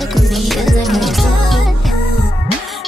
Look at I got you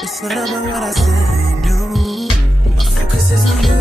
It's not about what I say, no My focus is on you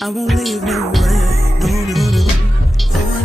I won't leave no no,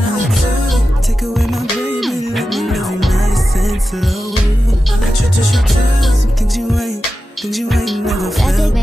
no, Take away my let me live nice and slow I you to show Some things you ain't, things you ain't never felt.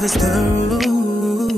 love is the rule.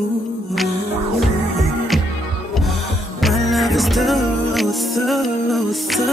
My love is the rule, so, so.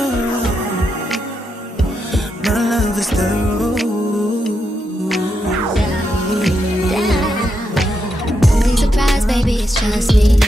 My love is the rule. Don't be surprised, baby, it's just me.